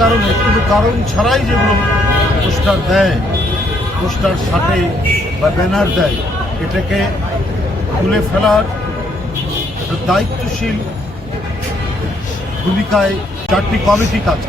কারণ কোনো কারণ ছাড়াই যেগুলো পোস্টার দেয়, পোস্টার সাটে বা ব্যানার দেয়, এটাকে তুলে ফেলার দায়িত্বশীল ভূমিকায় চারটি কমিটি কাজ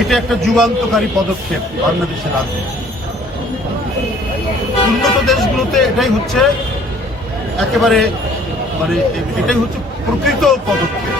এটা একটা যুগান্তকারী পদক্ষেপ বাংলাদেশের রাজনীতি। উন্নত দেশগুলোতে এটাই হচ্ছে একেবারে মানে এটাই হচ্ছে প্রকৃত পদক্ষেপ।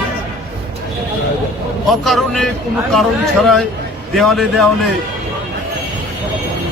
অকারণে কোনো কারণ ছাড়াই দেওয়ালে দেওয়ালে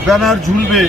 ব্যানার ঝুলবে।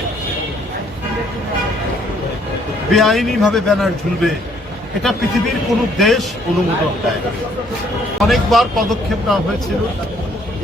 বেআইনিভাবে ব্যানার ঝুলবে। এটা পৃথিবীর কোনো দেশ অনুমোদন দেয়। অনেকবার পদক্ষেপ নেওয়া হয়েছিল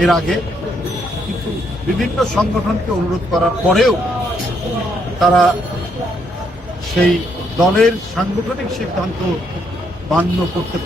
এর আগে, কিন্তু বিভিন্ন সংগঠনকে অনুরোধ করার পরেও তারা সেই দলের সাংগঠনিক সিদ্ধান্ত মান্য করতে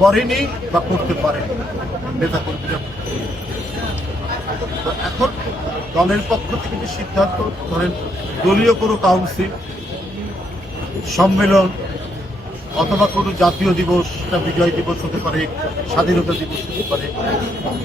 করেনি বা করতে পারেনি। নেতা কর্মীরা। এখন দলের পক্ষ থেকে সিদ্ধান্ত, ধরেন দলীয় কোনো কাউন্সিল সম্মেলন, অথবা কোনো জাতীয় দিবস বিজয় দিবস হতে পারে, স্বাধীনতা দিবস হতে পারে,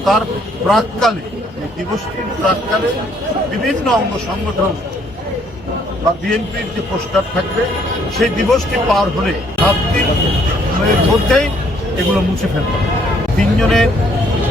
তার প্রাককালে, এই দিবসটির প্রাককালে বিভিন্ন অঙ্গ সংগঠন বা বিএনপির যে পোস্টার থাকবে, সেই দিবসটি পার হলে সাত দিন এর মধ্যেই এগুলো মুছে ফেলতে হবে। তিনজনের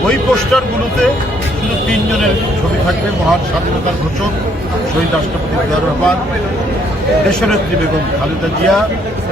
ওই পোস্টারগুলোতে শুধু তিনজনের ছবি থাকবে। মহান স্বাধীনতার ঘোষক, শহীদ রাষ্ট্রপতি জিয়া রহমান, দেশনেত্রী বেগম খালেদা জিয়া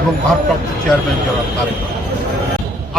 এবং ভারপ্রাপ্ত চেয়ারম্যান জনাব তারেক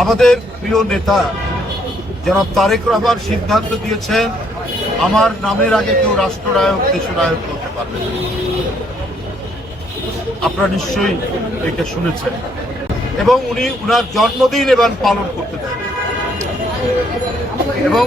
আমাদের প্রিয় নেতা জনাব তারেক রহমান সিদ্ধান্ত দিয়েছেন, আমার নামের আগে কেউ রাষ্ট্রনায়ক, দেশনায়ক হতে পারবে আপনারা নিশ্চয়ই এটা শুনেছেন। এবং উনি উনার জন্মদিন এবার পালন করতে দেন এবং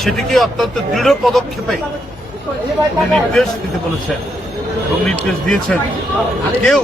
সেটিকে অত্যন্ত দৃঢ় পদক্ষেপে উনি নির্দেশ দিতে বলেছেন এবং নির্দেশ দিয়েছেন কেউ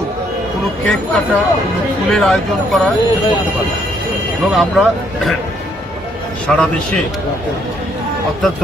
কোনো কেক কাটা, কোনো ফুলের আয়োজন করা করতে পারে এবং আমরা সারা দেশে অত্যন্ত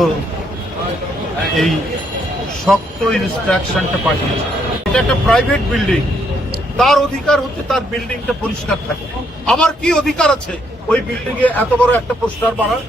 এই শক্ত ইনস্ট্রাকশনটা পাঠিয়েছে। এটা একটা প্রাইভেট বিল্ডিং তার অধিকার হচ্ছে তার বিল্ডিংটা পরিষ্কার থাকে। আমার কি অধিকার আছে ওই বিল্ডিং এ এত বড় একটা পোস্টার বানার?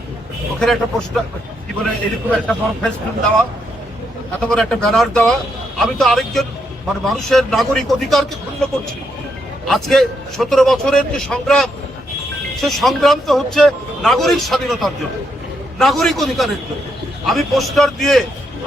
ওখানে একটা পোস্টার, কি বলে, এরকম একটা বড় ফেস্টুন দেওয়া, এত বড় একটা ব্যানার দেওয়া। আমি তো আরেকজন মানে মানুষের নাগরিক অধিকারকে ক্ষুণ্ণ করছি। আজকে সতেরো বছরের যে সংগ্রাম, সে সংগ্রাম তো হচ্ছে নাগরিক স্বাধীনতার জন্য, নাগরিক অধিকারের জন্য। আমি পোস্টার দিয়ে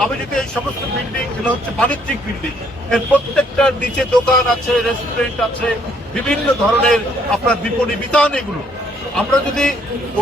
আমি যদি এই সমস্ত বিল্ডিং এগুলো হচ্ছে বাণিজ্যিক বিল্ডিং এর প্রত্যেকটার নিচে দোকান আছে রেস্টুরেন্ট আছে, বিভিন্ন ধরনের আপনার বিপণী বিতান এগুলো। আমরা যদি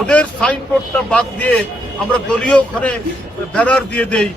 ওদের সাইনবোর্ডটা বাদ দিয়ে আমরা দলীয় ওখানে ব্যানার দিয়ে দেই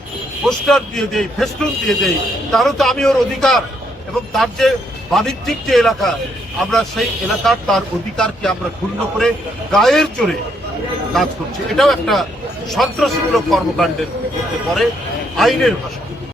পোস্টার দিয়ে দেই ফেস্টুন দিয়ে দেই, তাহলে তো আমি ওর অধিকার। এবং তার যে বাণিজ্যিক যে এলাকা, আমরা সেই এলাকার তার অধিকারকে আমরা ক্ষুণ্ণ করে গায়ের জোরে কাজ করছি। এটাও একটা সন্ত্রাসীমূলক কর্মকাণ্ডের পড়ে। আইনের ভাষা।